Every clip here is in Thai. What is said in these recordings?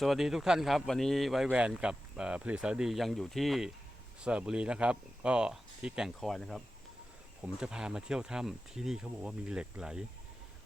สวัสดีทุกท่านครับ วันนี้ไวแวนกับผลิตสารดียังอยู่ที่สระบุรีนะครับ ก็ที่แก่งคอยนะครับ ผมจะพามาเที่ยวถ้ำที่นี่เขาบอกว่ามีเหล็กไหล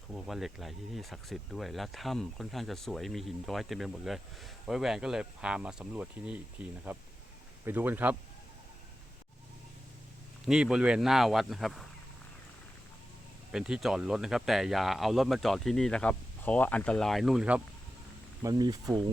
เขาบอกว่าเหล็กไหลที่นี่ศักดิ์สิทธิ์ด้วยและถ้ำค่อนข้างจะสวยมีหินย้อยเต็มไปหมดเลย ไวแวนก็เลยพามาสำรวจที่นี่อีกทีนะครับ ไปดูกันครับ นี่บริเวณหน้าวัดนะครับ เป็นที่จอดรถนะครับ แต่อย่าเอารถมาจอดที่นี่นะครับ เพราะอันตรายนู่นครับ มันมีฝูง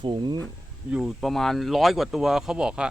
ฝูงอยู่ประมาณร้อยกว่าตัวเขาบอกว่า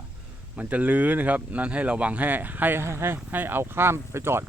มันจะลื้อนะครับ นั้นให้ระวังให้ให้ให้ให้ให้เอาข้ามไปจอด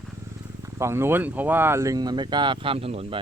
ฝั่งนู้น เพราะว่าลิงมันไม่กล้าข้ามถนนไป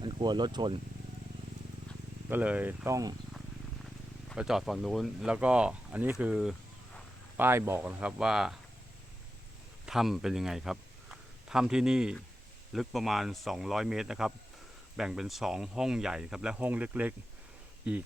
มันกลัวรถชน ก็เลยต้องไปจอดฝั่งนู้น แล้วก็อันนี้คือป้ายบอกนะครับว่าถ้ำเป็นยังไงครับถ้ำที่นี่ลึกประมาณ 200 เมตรนะครับ แบ่งเป็น 2 ห้องใหญ่ครับและห้องเล็กๆ อีก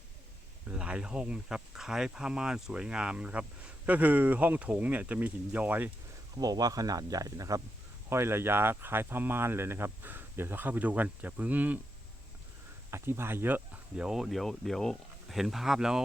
หลายห้องนะครับคล้ายผ้าม่านสวยงามนะครับ ก็คือห้องโถงเนี่ยจะมีหินย้อยเขาบอกว่าขนาดใหญ่นะครับ ห้อยระยะคล้ายผ้าม่านเลยนะครับ เดี๋ยวเราเข้าไปดูกันอย่าเพิ่งอธิบายเยอะ เดี๋ยวเดี๋ยวเดี๋ยวเห็นภาพแล้ว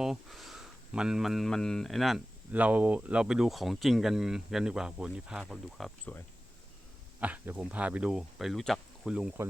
มันมันมันไอ้นั่นเราเราไปดูของจริงกันกันดีกว่าโหนี่ภาพเขาดูครับสวยอะเดี๋ยวผมพาไปดูไปรู้จักคุณลุงคน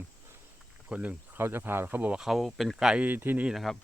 คนหนึ่งเขาจะพาเขาบอกว่าเขาเป็นไกด์ที่นี่นะครับ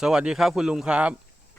สวัสดีครับ คุณลุงครับ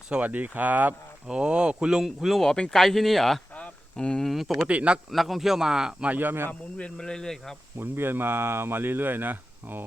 สวัสดีครับ โอ้คุณลุงคุณลุงบอกว่าเป็นไกด์ที่นี่เหรอครับอืมปกตินักนักท่องเที่ยวมามาเยอะไหมครับ หมุนเวียนมาเรื่อยๆครับ หมุนเวียนมามาเรื่อยๆนะอ๋อ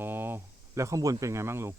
แล้วข้างบนเป็นไงบ้างลุง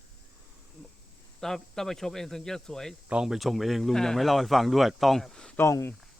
ต้องต้องไปชมเองถึงจะสวย ต้องไปชมเองลุงอ่ายัยังไม่เล่าให้ฟังด้วย ต้องครับ ต้อง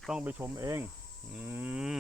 ต้องไปชมเอง อืม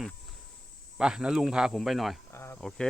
ไปนะลุงพาผมไปหน่อย ครับ โอเค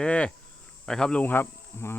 ไปครับลุงครับอ่า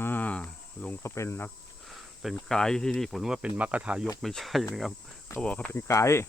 ลุงเขาเป็นนัก เป็นไกด์ที่นี่ผมนึกว่าเป็นมัคคทายกไม่ใช่นะครับเขาบอกเขาเป็นไกด์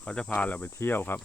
เขาจะพาเราไปเที่ยวครับ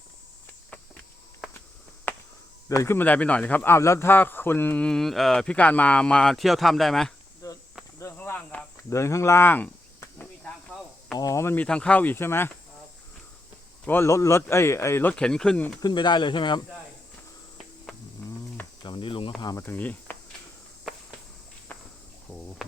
เดินขึ้นบันไดไปหน่อยนะครับอ้าวแล้วถ้าคุณเอ่อพิการมามาเที่ยวถ้ำได้ไหมเดินเดินข้างล่างครับ เดินข้างล่างไม่มีทางเข้าอ๋อมันมีทางเข้าอีกใช่ไหมครับก็รถรถไอ้ไอ้รถเข็นขึ้นขึ้นไปได้เลยใช่ไหมครับได้อืมแต่วันนี้ลุงก็พามาทางนี้โห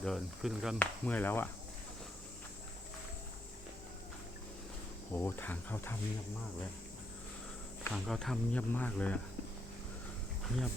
เดินขึ้นก็เมื่อยแล้วอะโหทางเข้าถ้ำเงียบมากเลย ทางเข้าถ้ำเงียบมากเลยอะเงียบ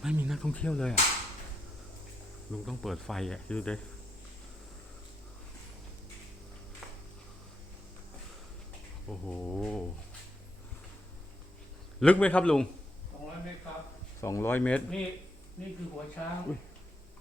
ไม่มีนักท่องเที่ยวเลยอะลุงต้องเปิดไฟอะดูดิโอ้โห ลึกไหมครับลุงสองร้อยเมตรครับสองร้อยเมตร นี่ นี่คือหัวช้าง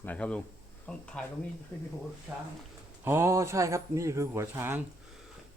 ไหนครับลุงต้องถ่ายตรงนี้ขึ้นไปหัวช้างอ๋อใช่ครับ นี่คือหัวช้าง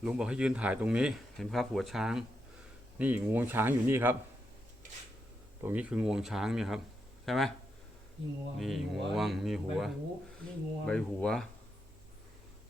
ลุงบอกให้ยืนถ่ายตรงนี้ เห็นครับหัวช้าง นี่งวงช้างอยู่นี่ครับ ตรงนี้คืองวงช้างเนี่ยครับ ใช่ไหมนี่งวงนี่งวงนี่หัวใบหูนี่งวงใบหัว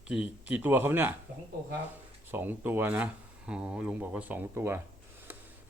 กี่กี่ตัวครับเนี่ยสองตัวครับสองตัวนะอ๋อลุงบอกว่าสองตัว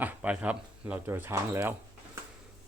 อะไปครับ เราเจอช้างแล้ว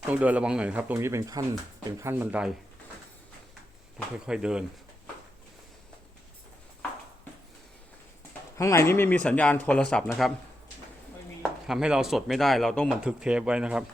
ต้องเดินระวังหน่อยครับ ตรงนี้เป็นขั้นเป็นขั้นบันไดต้อง ค่อยๆเดิน ข้างในนี้ไม่มีสัญญาณโทรศัพท์นะครับทำให้เราสดไม่ได้ เราต้องบันทึกเทปไว้นะครับ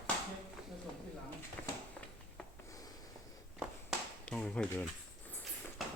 ต้องค่อยๆเดิน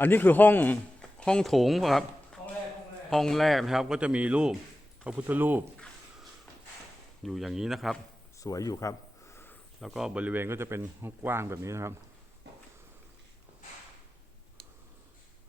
อันนี้คือห้องห้องโถงครับ ห้องแรกห้องแรกห้องแรกนะครับก็จะมีรูปพระพุทธรูป อยู่อย่างนี้นะครับ สวยอยู่ครับ แล้วก็บริเวณก็จะเป็นห้องกว้างแบบนี้นะครับ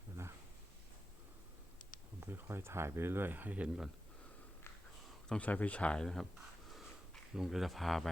เดี๋ยวนะผม ค่อยๆถ่ายไปเรื่อยๆให้เห็นก่อน ต้องใช้ไฟฉายนะครับ ลุงก็จะพาไป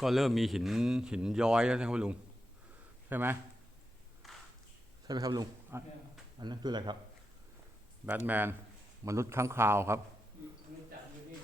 ก็เริ่มมีหินหินย้อยแล้วนะครับลุง ใช่ไหมใช่ไหมครับลุงอะอันนั้นคืออะไรครับ แบทแมน มนุษย์ข้างคาวครับนี่จัดอยู่นี่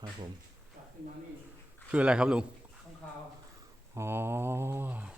ครับผมจัดขึ้นมานี่คืออะไรครับลุงข้างคาวอ๋อ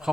เขา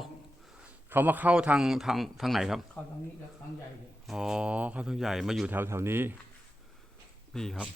เขามาเข้าทางทางทางไหนครับ เข้าทางนี้แล้วทางใหญ่เลย อ๋อเข้าทางใหญ่มาอยู่แถวแถวนี้ นี่ครับ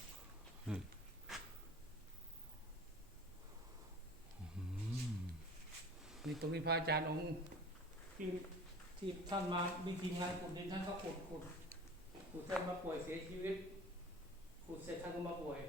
นี่ตรงนี้พระอาจารย์องค์ที่ที่ท่านมามีทีมงานขุดดินท่านก็ขุดขุดขุดเสร็จมาป่วยเสียชีวิตขุดเสร็จท่านก็มาป่วย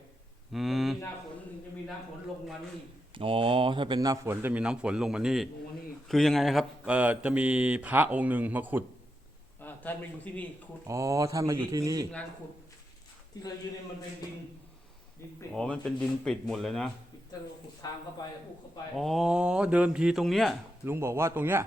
อืมมีหน้าฝนถึงจะมีน้ำฝนลงมานี่อ๋อถ้าเป็นหน้าฝนจะมีน้ำฝนลงมานี่ ลงมานี่คือยังไงครับเอ่อจะมีพระองค์หนึ่งมาขุด ท่านมาอยู่ที่นี่ขุดอ๋อท่านมาอยู่ที่นี่มีทีมงานขุด ที่เราอยู่นี่มันเป็นดิน ดินปิดอ๋อ มันเป็นดินปิดหมดเลยนะ ปิดท่านก็ขุดทางเข้าไปพุกเข้าไปอ๋อ เดิมทีตรงเนี้ย ลุงบอกว่าตรงเนี้ย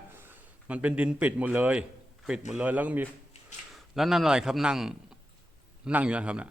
มันเป็นดินปิดหมดเลย ปิดหมดเลยแล้วก็มี แล้วนั่นอะไรครับนั่ง นั่งอยู่นะครับเนี่ย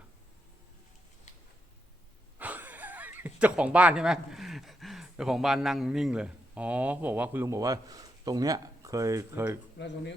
เจ้าของบ้านใช่ไหมเจ้าของบ้านนั่งนิ่งเลย อ๋อเขาบอกว่าคุณลุงบอกว่า ตรงเนี้ย เคยเคย แล้วตรงนี้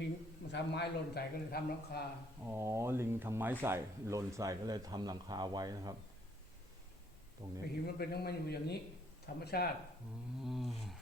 ลิงมันทำไม้หล่นใส่ก็เลยทำหลังคา อ๋อ ลิงทำไม้ใส่หล่นใส่ก็เลยทำหลังคาไว้นะครับ ตรงนี้หินมันเป็นต้องมาอยู่อย่างนี้ ธรรมชาติอ๋อ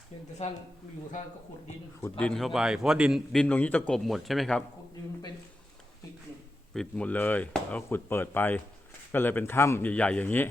เพียงแต่ท่านอยู่ท่านก็ขุดดินขุดดินเข้าไป เพราะว่าดินดินตรงนี้จะกลบหมดใช่ไหมครับ ขุดดินเป็นปิดอยู่ปิดหมดเลย แล้วขุดเปิดไป ก็เลยเป็นถ้ำใหญ่ ๆ อย่างนี้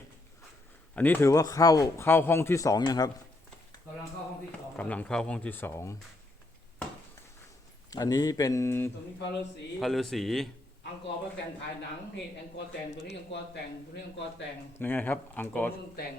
อันนี้ถือว่าเข้าเข้าห้องที่สองยังครับกำลังเข้าห้องที่สองกำลังเข้าห้องที่สอง อันนี้เป็นตรงนี้พระฤาษีพระฤาษีอังกอร์ไปแต่งถ่ายหนังนี่อังกอร์แต่งตัวนี้อังกอร์แต่งตัวนี้อังกอร์แต่งยังไงครับ อังกอร์ตัวนู้นแต่ง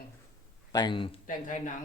แต่งแต่งถ่ายหนัง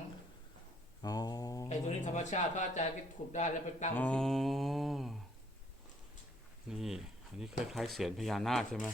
อ๋อไอ้ตัวนี้ธรรมชาติพระอาจารย์ก็ขุดได้แล้วไปตั้งอ๋อที่นี่อันนี้คล้ายๆเสียนพญานาคใช่ไหม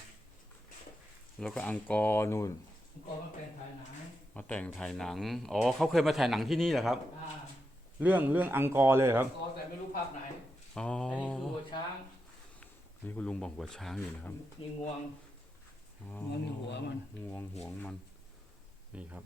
แล้วก็อังกอร์นู่นอังกอร์มาแต่งถ่ายหนังมาแต่งถ่ายหนังอ๋อเขาเคยมาถ่ายหนังที่นี่เหรอครับอ่าเรื่องเรื่องอังกอร์เลยเหรอครับอังกอร์แต่ไม่รู้ภาพไหน อ๋ออันนี้คือหัวช้างนี่คุณลุงบอกหัวช้างอยู่นะครับมีงวง อ๋อมันมีหัวมัน งวงหัวมัน นี่ครับ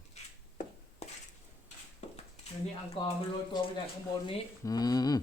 เดี๋ยวนี้อังกอร์มันโรยตัวไปจากข้างบนนี้อืม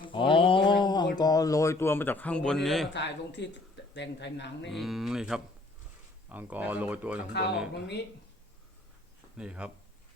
อังกอ๋ออร์โรยตัวไปข้างบนอังกอร์โรยตัวมาจากข้างบนนี้แล้วก็ถ่ายตรงที่แต่งถ่ายหนังนี่อืมนี่ครับ อังกอร์โรยตัวจากข้างบนเข้นี้ ตรงนี้ นี่ครับ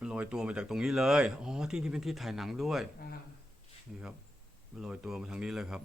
โรยตัวมาจากตรงนี้เลย อ๋อ ที่นี่เป็นที่ถ่ายหนังด้วย อ่า นี่ครับ โรยตัวมาทางนี้เลยครับ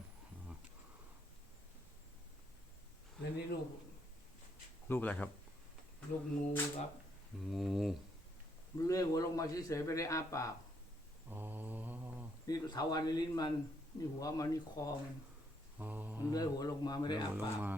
แล้วนี่รูปรูปอะไรครับ รูปงูครับ งูมันเลื่อยหัวลงมาเฉยๆไปได้อาปากอ๋อนี่เถาวันนี่ลิ้นมันนี่หัวมันนี่คอมันอ๋อมันเลื่อยหัวลงมาไม่ได้เลื่อาอนลปางกมา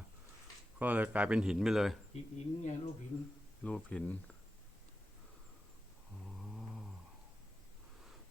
ก็เลยกลายเป็นหินไปเลยหินหินไงรูปหิน รูปหินอ๋อ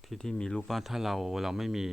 ที่ที่มีรูปว่าถ้าเราเราไม่มี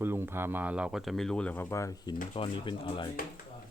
คุณลุงพามาเราก็จะไม่รู้เลยครับว่าหินก้อนนี้เป็นอะไรก่อน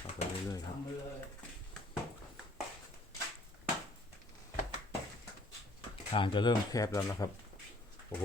เอาไปเรื่อยๆครับทำไปเลยทางจะเริ่มแคบแล้วนะครับ โอ้โห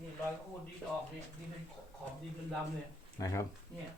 นี่รอยคูดดินออกเนี่ยนี่เป็นขอบดินเป็นดำเนี่ยนะครับ เนี่ย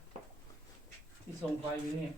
ที่ส่งไฟอยู่เนี่ย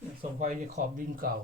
เนี่ยส่งไฟจะขอบดินเก่า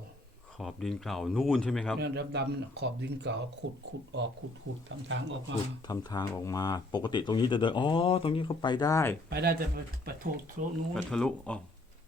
ขอบดินเก่านู่นใช่ไหมครับเนี่ยดำๆน่ะขอบดินเก่าขุดขุดออกขุดขุดทำทางออกมาขุดทำทางออกมา ปกติตรงนี้จะเดินอ๋อตรงนี้เขาไปได้ไปได้แต่ไปไปถูกทะลุนู้นไปทะลุอ๋อ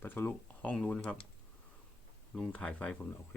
ไปทะลุห้องนู้นครับ ลุงถ่ายไฟผมหน่อยโอเค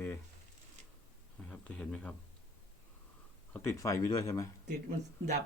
นะครับ จะเห็นไหมครับเขาติดไฟไว้ด้วยใช่ไหมติดมันดับ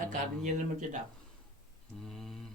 อากาศมันเย็นแล้วมันจะดับ อืม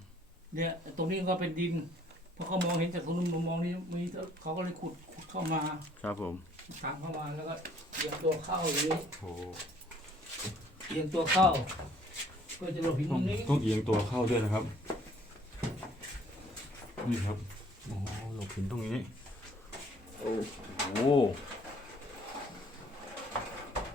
เนี่ยตรงนี้ก็เป็นดิน พอเขามองเห็นจากตรงนู้นมามองนี่มีเขาก็เลยขุดขุดเข้ามาครับผมตามเข้ามาแล้วก็เอียงตัวเข้าอย่างนี้โอ้เอียงตัวเข้าเพื่อจะหลบหินตต้อรงงนี้ต้องเอียงตัวเข้าด้วยนะครับ นี่ครับโอ้หลบหินตรงนี้ โอ้โห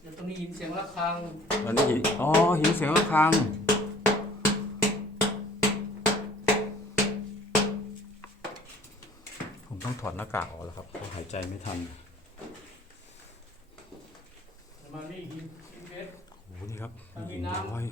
เดี๋ยวตรงนี้ยิน เสียงระฆังตอนนี้หินอ๋อหินเสียงระฆังผมต้องถอดหน้ากากออกแล้วครับหายใจไม่ทัน ประมาณนี้หินหินเพชร โอ้โหนี่ครับ มันมี หิน น้ำ ย้อย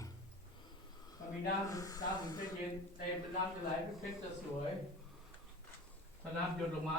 มันมีน้ำน้ำถึงจะเย็นเต็มเป็นน้ำจะไหลเพชรจะสวย ถ้าน้ำหยดลงมา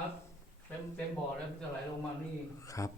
เต็มเต็มบ่อแล้วมันจะไหลลงมานี่ ครับ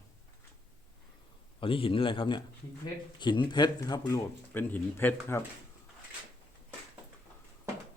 อั นนี้หินอะไรครับเนี่ย หินเพชรหินเพชรนะครับคุณลูกเป็นหินเพชรครับ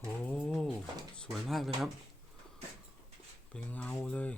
โอ้สวยมากเลยครับ เป็นเงาเลย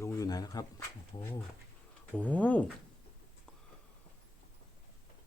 ลุงอยู่ไหนนะครับ โอ้โหโอ้โห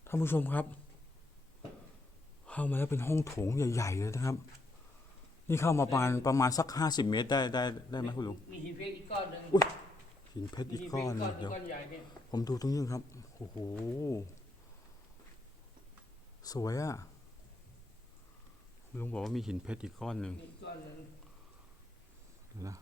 ท่านผู้ชมครับ เข้ามาแล้วเป็นห้องโถงใหญ่ๆเลยนะครับ นี่เข้ามาประมาณประมาณสักห้าสิบเมตรได้ได้ได้ไหมคุณลุงมีหินเพชรอีกก้อนหนึ่งหินเพชรมีอีกหินเพก้ชอรนอีกหก้นึ่อนงหนึ่เดี๋ยวงก้อนใหญ่เนี่ยผมดูตรงนี้ครับ โอ้โห สวยอะลุงบอกว่ามีหินเพชรอีกก้อนหนึ่งอีกก้อนหนึ่งเดี๋ยวนะ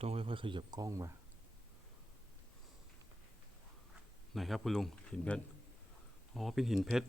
ต้องค่อยๆขยับกล้องไปไหนครับคุณลุงหินเพชร อ๋อ เป็นหินเพชร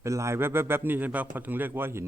เป็นลายแวบๆๆนี่ใช่ไหมครับเขาถึงเรียกว่าหิน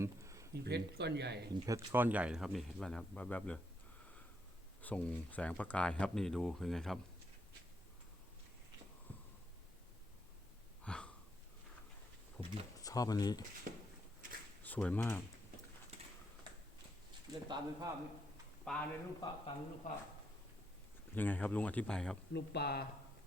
มีเพชรก้อนใหญ่ หินเพชรก้อนใหญ่นะครับนี่เห็นป่ะนะครับแวบๆเลย ส่งแสงประกายครับนี่ดูเป็นไงครับอะผมชอบอันนี้ สวยมากเดินตามในภาพนี่ปลาในรูปภาพตามรูปภาพยังไงครับลุงอธิบายครับ รูปปลา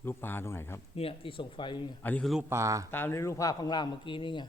รูปปลาตรงไหนครับ เนี่ยที่ส่งไฟนี่ไงอันนี้คือรูปปลา ตามในรูปภาพข้างล่างเมื่อกี้นี่ไง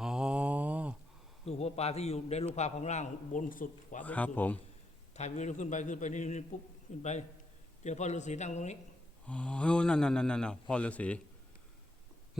อ๋อ รูปหัวปลาที่อยู่ในรูปภาพข้างล่างบนสุดขวาบนครับสุดผม ถ่ายวิวขึ้นไปขึ้นไปนี่นี่ปุ๊บขึ้นไปเจอพ่อฤาษีนั่งตรงนี้ อ๋อ นั่นนั่นนั่นนั่นน่ะพ่อฤาษี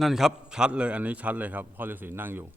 นั่นครับ ชัดเลย อันนี้ชัดเลยครับ พ่อฤาษีนั่งอยู่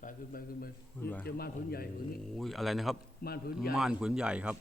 ถ่ายขึ้นไปขึ้นไปขึ้นไป เจอม่านผืนใหญ่ผืนนี้ โอ้ยอะไรนะครับ ม่านผืนใหญ่ม่านผืนใหญ่ครับ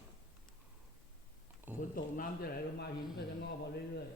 ฝนตกน้ำจะไหลลงมาหินก็จะงอกมาเรื่อย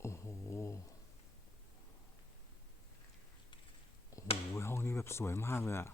โอ้โห โอ้โห ห้องนี้แบบสวยมากเลยอะ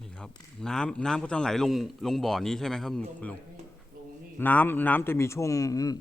นี่ครับ น้ำน้ำก็จะไหลลงลงบ่อนี้ใช่ไหมครับๆลงคุณไปลุงนี่ลงนี่น้ำน้ำจะมีช่วง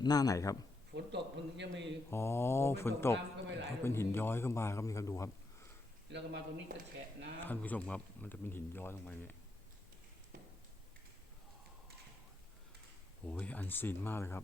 หน้าไหนครับ ฝนตกมันยังไม่อ๋อ ฝนตกำไม่ไหลเขาเป็นหินย้อยขึ้นมาครับนี่ครับดูครับ แล้วก็มาตรงนี้ก็แฉะน้ท่านผู้ชมครับ มันจะเป็นหินย้อยลงไปอย่างเงี้ย อ้ยอันซีนมากเลยครับ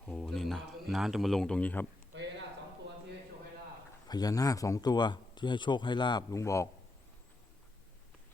โอ้นี่นะน้ำจะมาลงตรงนี้ครับำไปลาสองตัวที่ให้โชคให้ลาบพญานาคสองตัวที่ให้โชคให้ลาบลุงบอก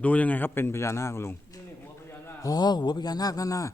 ดูยังไงครับ เป็นพญานาคลุงนี่นี่หัวพญานาคอ๋อหัวพญานาคนั่นน่ะ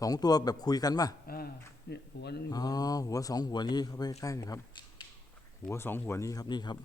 สองตัวแบบคุยกันป่ะอ่าเนี่ยหัวนึงอ๋อหัวสองหัวนี้เข้าไปใกล้ๆหน่อยครับ หัวสองหัวนี้ครับนี่ครับ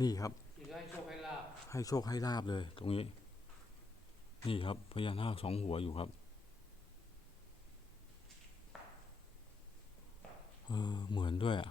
นี่ครับที่ให้โชคให้ลาบให้โชคให้ลาบเลย ตรงนี้ นี่ครับพญานาคสองหัวอยู่ครับ เออ เหมือนด้วยอะ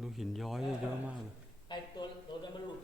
ดูหินย้อยเยอะมากเลยไอ้ตัวตัวนั้นมันหลุด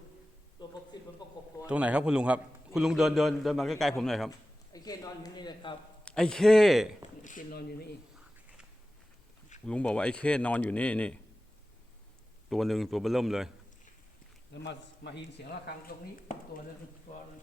ตัวปกติมันประกบตัวตรงไหนครับคุณลุงครับ คุณลุงเดินเดินเดินมาใกล้ๆผมหน่อยครับ ไอ้เคนนอนอยู่นี่แหละครับ ไอ้เข้ไอ้เคนนอนอยู่นี่ลุงบอกว่าไอ้เข้นอนอยู่นี่นี่ ตัวหนึ่งตัวเบิ่มเลย แล้วมามาหินเสียงระฆังตรงนี้ ตัวนึงตัวนึง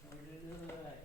เอาเรื่อย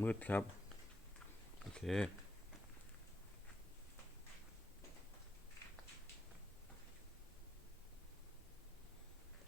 มืดครับ โอเค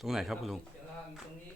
ตรงไหนๆครับคุณลุงเสียงระฆังอยู่ตรงนี้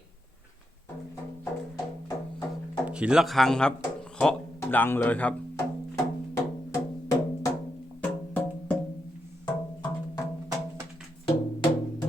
หินระฆังครับ เคาะดังเลยครับ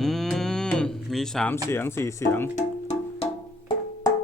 อืม มีสามเสียงสี่เสียง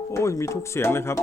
โอ้ย มีทุกเสียงเลยครับ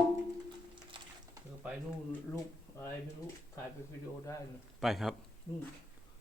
เออไปนู่นลูกอะไรไม่รู้ถ่ายเป็นวิดีโอได้เลยไปครับ นู่น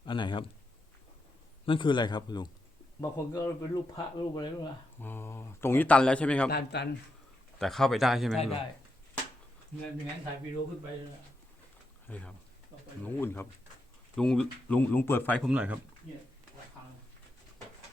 อันไหนครับ นั่นคืออะไรครับคุณลุง บางคนก็เอาเป็นรูปพระรูปอะไรรู้ป่ะอ๋อ ตรงนี้ตันแล้วใช่ไหมครับ ตันตันแต่เข้าไปได้ใช่ไหมได้คุณลุง ได้ เงินอย่างนั้นถ่ายวิดีโอขึ้นไปเลยนะใช่ครับเอาไปนู่นครับลุงลุงลุงเปิดไฟผมหน่อยครับเนี่ยระฆัง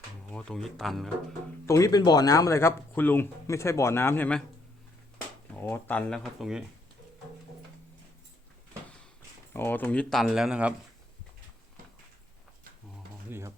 อ๋อตรงนี้ตันแล้วตรงนี้เป็นบ่อน้ำอะไรครับ คุณลุงไม่ใช่บ่อน้ำใช่ไหมอ๋อตันแล้วครับ ตรงนี้อ๋อตรงนี้ตันแล้วนะครับอ๋อนี่ครับ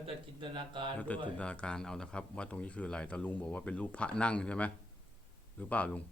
แล้วแต่จินตนาการแล้วด้แต่วยจินตนาการเอานะครับ ว่าตรงนี้คืออะไรแต่ลุงบอกว่าเป็นรูปพระนั่งใช่ไหมหรือเปล่าลุง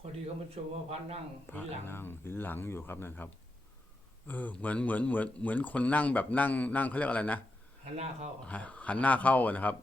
คนที่เขามาชมว่าพระนั่งพระทีหลังนั่งหินหลังอยู่ครับนั่นครับ เออ เหมือนเหมือนเหมือนเหมือนคนนั่งแบบนั่งนั่งเขาเรียกอะไรนะหันหน้าเข้าหันหันหน้าเข้าอะนะครับ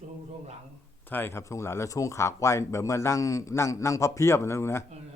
ช่วงช่วงหลังใช่ครับช่วงหลังแล้วช่วงขาไกว้แบบเมื่อนั่งนั่งนั่งพับเพียบอะนะลุงนะเออ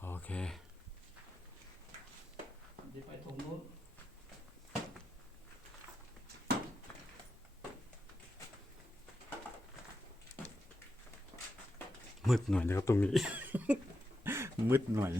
โอเค เดี๋ยวไปตรงนู้น มืดหน่อยนะครับตรงนี้ มืดหน่อย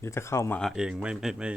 นี่ถ้าเข้ามาเองไม่ไม่ไม่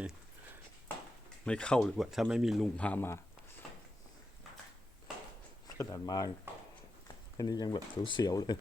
ไม่เข้าดีกว่าถ้าไม่มีลุงพามาขนาดมาแค่นี้ยังแบบเสียวๆเลย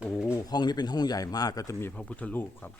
โอ้โหห้อง นี้เป็นห้องใหญ่มากก็จะมีพระพุทธรูปครับ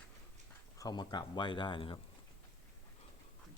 เข้ามากราบไหว้ได้นะครับ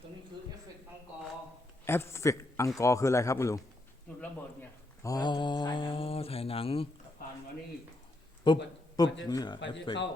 ตรงนี้คือเอฟเฟกต์อังกอร์เอฟเฟกต์อังกอร์คืออะไรครับคุณลุงจุดระเบิดเนี่ยอ๋อถ่ายหนังถ่ายหนังผ่านมานี่ปุ๊บกว่าปุ๊บกว่าจะเนี่ยกว่าเอฟจะเฟกต์เข้า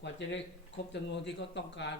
กว่าจะได้ครบจำนวนที่เขาต้องการ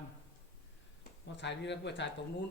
พอถ่ายนี่แล้วไปถ่ายตรงนู้น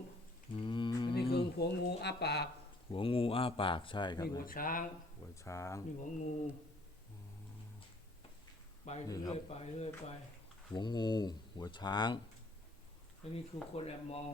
อือันนี้คือมหัวงูอ้าปาก หัวงูอ้าปากใช่ครับนี่หัวช้าง หัวช้างนี่หัวงู ไปนี่ครัเรื่อบยๆไปเรื่อยๆไป หัวงู หัวช้างอันนี้คือคนแอบมอง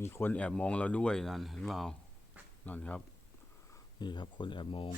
มีคนแอบมองเราด้วยนั่นเห็นเปล่านั่นครับ นี่ครับ คนแอบมอง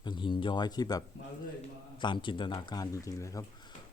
เป็นหินย้อยที่แบบมาเรื่อยมาตามจินตนาการจริงๆเลยครับ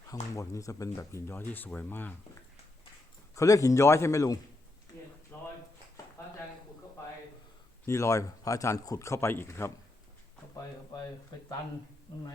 ข้างบนนี่จะเป็นแบบหินย้อยที่สวยมาก เขาเรียกหินย้อยใช่ไหมลุงเนี่ยลอยพระอาจารย์ขุดเข้าไป นี่รอยพระอาจารย์ขุดเข้าไปอีกครับ เข้าไปเข้าไปไปตัน ข้างใน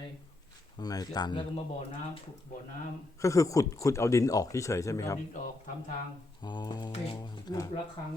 ข้างในตัน แล้วก็มาบ่อน้ำขุดบ่อน้ำก็คือขุดขุดเอาดินออกเฉยๆใช่ไหมครับเอาดินออกทำทางอ๋อนี่รูประฆัง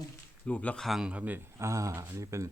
รูประฆังครับนี่อ่า อันนี้เป็น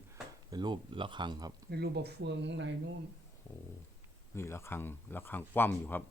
เป็นรูประฆังครับมีรูปะเฟืองข้างในนู่นนี่ระฆังระฆังคว่ำอยู่ครับ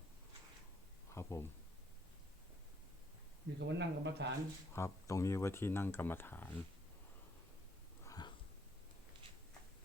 ครับผม มีคำว่านั่งกรรมฐานครับ ตรงนี้ไว้ที่นั่งกรรมฐาน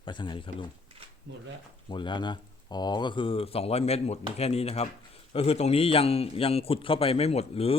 ไปทางไหนดีครับลุง หมดแล้ว หมดแล้วนะ อ๋อก็คือ 200 เมตรหมดในแค่นี้นะครับ ก็คือตรงนี้ยังยังขุดเข้าไปไม่หมดหรือ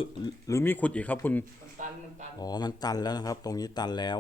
หรือมีขุดอีกครับ คุณมันตันมันตันอ๋อมันตันแล้วนะครับ ตรงนี้ตันแล้ว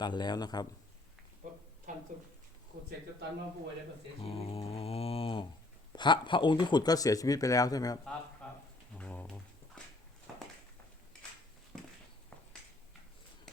ตันแล้วนะครับเพราะท่านจะขุดเสร็จจะตันน้องป่วยแล้วก็เสียอ๋ชีอวิตพระพระองค์ที่ขุดก็เสียชีวิตไปแล้วใช่ไหมครับครับครับอ๋อ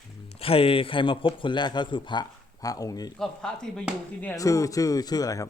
อืมใครใครมาพบคนแรกก็คือพระ พระองค์นี้ ก็พระที่ไปอยู่ที่เนี่ยชื่อรู้ชื่อชื่ออะไรครับ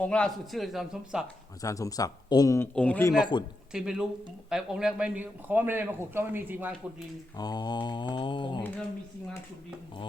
องค์ล่าสุดชื่ออาจารย์สมศักดิ์อาจารย์สมศักดิ์องค์องค์ที่มาขุด ที่ไม่รู้ไอ้องค์แรกไม่มีเขาว่าไม่ได้มาขุดก็ไม่มีทีมงานขุดดินอ๋อองค์นี้ก็มีทีมงานขุดดินอ๋อ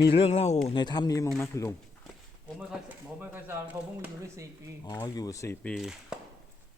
มีเรื่องเล่าในถ้ำนี้มั้งไหมคุณลุงผมไม่เคยผมไม่เคยทราบผมเพิ่งอยู่ได้สี่ปีอ๋ออยู่สี่ปี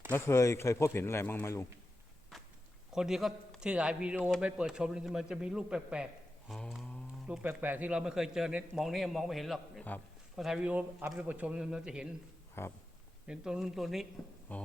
แล้วเคยเคยพบเห็นอะไรบ้างไหมลุงคนที่ก็ ที่ถ่ายวิดีโอไม่เปิดชมเลยมันจะมีรูปแปลกอ๋อ ๆรูปแปลกๆ ที่เราไม่เคยเจอเนี่ยมองนี่มองไม่เห็นหรอกครับ พอถ่ายวิดีโออัพไปเปิดชมมันจะเห็น ครับเห็นตัวนู้นตัวนี้อ๋อ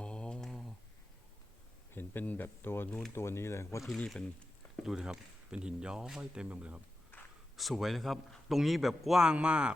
เห็นเป็นแบบตัวนู้นตัวนี้เลยว่าที่นี่เป็นดูเลยครับ เป็นหินย้อยเต็มไปหมดเลยครับ สวยนะครับ ตรงนี้แบบกว้างมาก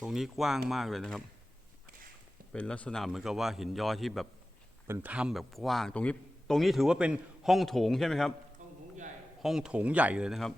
ตรงนี้กว้างมากเลยนะครับ เป็นลักษณะเหมือนกับว่าหินย้อยที่แบบเป็นถ้ำแบบกว้าง ตรงนี้ ตรงนี้ถือว่าเป็นห้องโถงใช่ไหมครับต้องถุงใหญ่ ห้องโถงใหญ่เลยนะครับ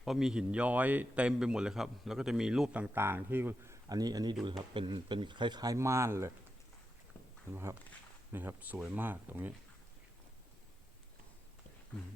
เพราะมีหินย้อยเต็มไปหมดเลยครับ แล้วก็จะมีรูปต่างๆ ที่อันนี้อันนี้ดูนะครับเป็นเป็นคล้ายๆม่านเลยเห็นไหมครับนี่ครับสวยมากตรงนี้อืม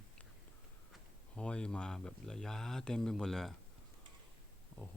ห้อยมาแบบระยะเต็มไปหมดเลยอะโอ้โห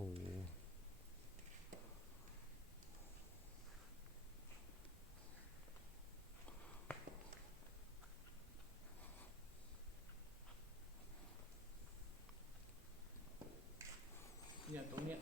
เนี่ยตรงเนี้ย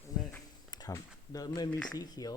เห็นไหมครับ เดินไม่มีสีเขียว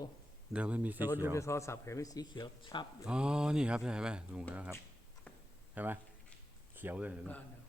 เดิมไม่มีสีแล้วก็ดูเขียวในโทรศัพท์เห็นไหมสีเขียวชับเลยอ๋อนี่ครับใช่ไหมลุงแล้วครับใช่ไหมเขียวเลยนะบ้านเนี่ย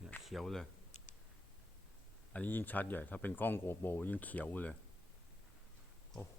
เนี่ยเขียวเลย อันนี้ยิ่งชัดใหญ่ถ้าเป็นกล้องโกโปรยิ่งเขียวเลยโอ้โห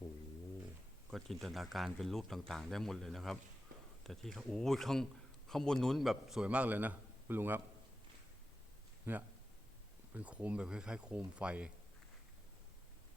ก็จินตนาการเป็นรูปต่างๆ ได้หมดเลยนะครับ แต่ที่เขาโอ้ยข้างข้างบนนู้นแบบสวยมากเลยนะคุณลุงครับเนี่ย เป็นโคมแบบคล้ายๆโคมไฟ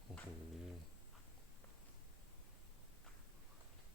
โอ้โห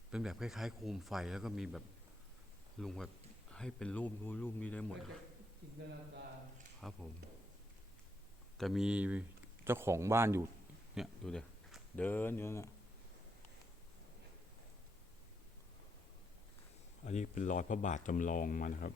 เป็นแบบคล้ายๆโคมไฟแล้วก็มีแบบลุงแบบให้เป็นรูปนู้นรูปนี้ได้หมดครับผมจะมีเจ้าของบ้านอยู่ เนี่ยดูเดี๋ยวเดินอยู่นั่นนะอันนี้เป็นรอยพระบาทจำลองมานะครับ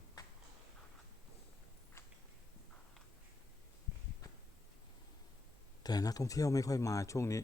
แต่นักท่องเที่ยวไม่ค่อยมาช่วงนี้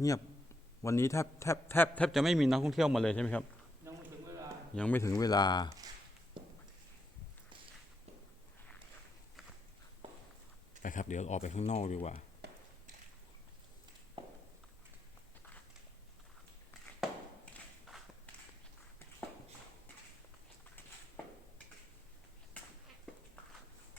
เงียบวันนี้แทบแทบแทบแทบจะไม่มีนักท่องเที่ยวมาเลยใช่ไหมครับ ยังไม่ถึงเวลายังไม่ถึงเวลาไปครับ เดี๋ยวออกไปข้างนอกดีกว่า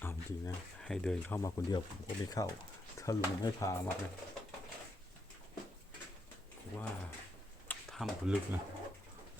เอาจริงนะ ให้ เดินเข้ามาคนเดียวผมก็ไม่เข้า ถ้าลุงไม่พามานะเพราะว่าถ้ำมันลึกนะ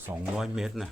สองร้อยเมตรนะ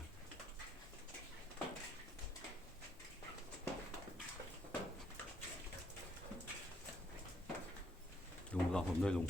ลุงรอผมด้วยลุง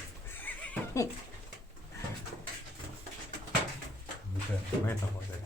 ไม่เคยไม่ต้องเลย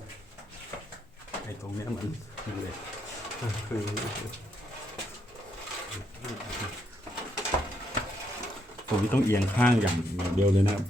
ไอ้ตรงเนี้ยมันมันเลยคือ ตรงนี้ต้องเอียงข้างอย่างเดียวเลยนะครับ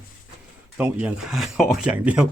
ต้องเอียงข้างออกอย่างเดียว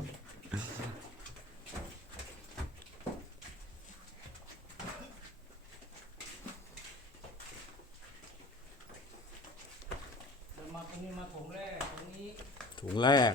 ถุงแรก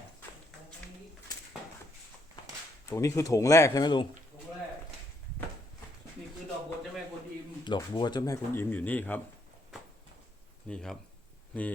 ตรงนี้คือโถงแรกใช่ไหมลุง โถงแรก นี่คือดอกบัวเจ้าแม่กวนอิม ดอก บัวเจ้าแม่กุนอิมอยู่นี่ครับ นี่ครับ นี่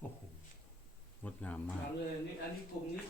โอ้โหงดงามมากมาเลยนี่อันนี้กลุ่มนี้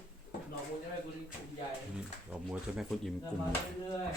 ดอกบัวเจ้าแม่กวนอิมกลุ่มใหญ่นี่ดอกบัวเจ้าแม่กุนอิมเดิกนลุ่มมาเรื่อย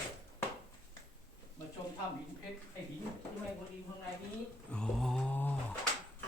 ๆมาชมถ้ำหินเพชรไอหินเจ้าแม่กวนอิมข้างในนี้อ๋อ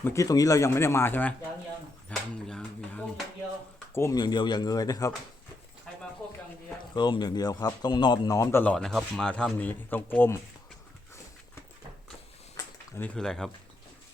เมื่อกี้ตรงนี้เรายังไม่ได้มาใช่ไหมยังยังยังยังยังก้มอย่างเดียว ก้มอย่างเดียวอย่างเงยนะครับ ก้มอย่างเดียวครับ ต้องนอบน้อมตลอดนะครับ มาถ้ำนี้ต้องก้ม อันนี้คืออะไรครับ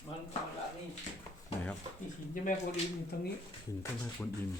มันธรรมดานี่ไหนครับนี่หินเจ้าแม่กวนอิมอยู่ตรงนี้หินเจ้าแม่กุนอิม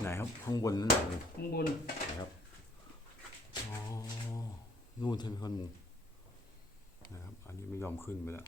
ไหนครับข้างบนนั่นไหนเลยข้างบนไหนครับอ๋อนู่นใช่ไหมครับลุงนะครับ อันนี้ไม่ยอมขึ้นไปแล้ว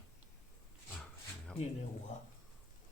อะไหนครับนี่ในหัว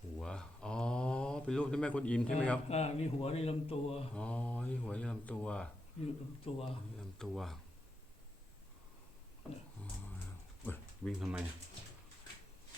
หัว อ๋อ เป็นรูปเจ้าแม่กุนอิมใช่ไหมครับ อ่านี่หัวนี่ลำตัวอ๋อ นี่หัวนี่ลำตัวนี่ลำตัวนี่ลำตัวอ๋อเว้ยวิ่งทำไม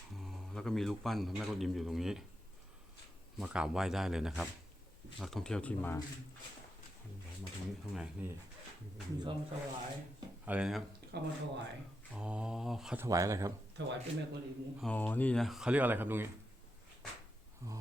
อ๋อแล้วก็มีรูปปั้นพระแม่กุนอิมอยู่ตรงนี้ มากราบไหว้ได้เลยนะครับ นักท่องเที่ยวที่มา มาตรงนี้ตรงไหนนี่มีเข้ามาถวายอะไรนะครับเข้ามาถวาย อ๋อเขาถวายอะไรครับ ถวายเจ้าแม่กวนอิมอ๋อ นี่นะเขาเรียกอะไรครับตรงนี้ อ๋อ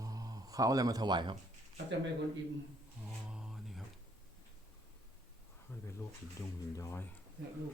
เขาเอาอะไรมาถวายครับพระเจ้าแม่กวนอิมอ๋อนี่ครับให้เป็นรูปหินยงหินย้อย เนี่ยลูก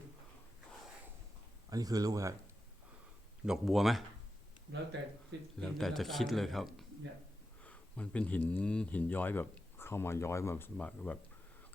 อันนี้คือรูปอะไรดอกบัวไหมแล้วแต่จิตแล้วแต่จะคิดเลยครับ เนี่ยมันเป็นหินหินย้อยแบบเข้ามาย้อยแบบแบบแบบ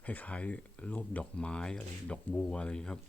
คล้ายๆรูปดอกไม้อะไรดอกบัวอะไรอย่างเงี้ยครับ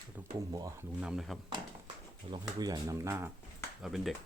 เรา ต้องปุ้มบอกอะลุงนำเลยครับ เราต้องให้ผู้ใหญ่นำหน้า เราเป็นเด็ก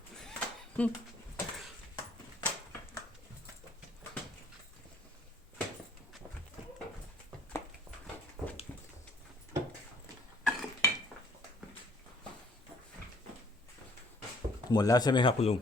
หมดแล้วใช่ไหมครับ คุณลุง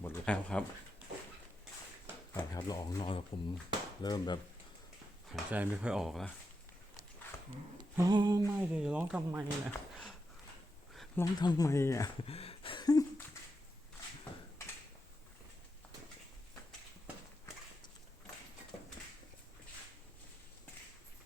หมดแล้วครับไปครับเราออกนอกแล้วผมเริ่มแบบหายใจไม่ค่อยออกแล้วโล่องทำไมนะร้องทำไมอะ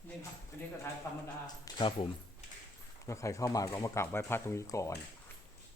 นี่ครับนนี้กระถางธรรมดาครับผมก็ใครเข้ามาก็มากราบไหว้พระตรงนี้ก่อน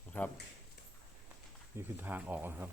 นะครับ นี่คือทางออกนะครับ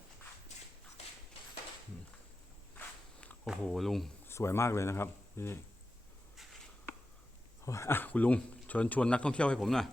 โอ้โหลุงสวยมากเลยนะครับนี่ คุณลุงเชิญชวนนักท่องเที่ยวให้ผมหน่อย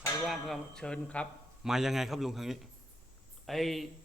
ใครว่างก็เชิญครับ มายังไงครับลุงทางนี้ ไอ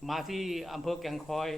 มาที่อำเภอแก่งคอย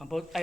อำเภอไอ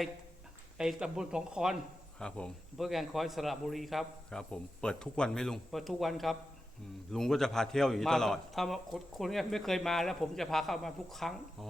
ไอตำบลของคอนครับผมอำเภอแก่งคอยสระบุรีครับครับผมเปิดทุกวันไหมลุงเปิดทุกวันครับอืมลุงก็จะพาเที่ยวอย่างนี้ตลอด ถ้ามาคนคนเนี้ไม่เคยมาแล้ว ผมจะพาเข้ามาทุกครั้งอ๋อ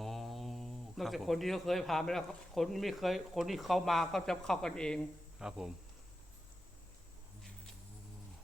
นอกคจารักบคผมนที่เขาเคยพาไปแล้ว คนที่ไม่เคยคนที่เขามาเขาจะเข้ากันเอง ครับผม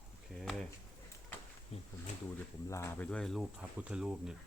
โอเค นี่ผมให้ดูเดี๋ยวผมลาไปด้วยรูปพระพุทธรูปเนี่ย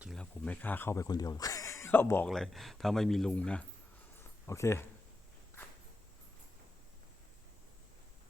จริงแล้วผมไม่กล้าเข้าไปคนเดียวหรอกบอกเลย ถ้าไม่มีลุงนะ โอเค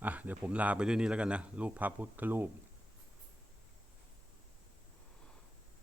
อะ เดี๋ยวผมลาไปด้วยนี่แล้วกันนะ รูปพระพุทธรูป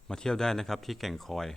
มาเที่ยวได้นะครับที่แก่งคอย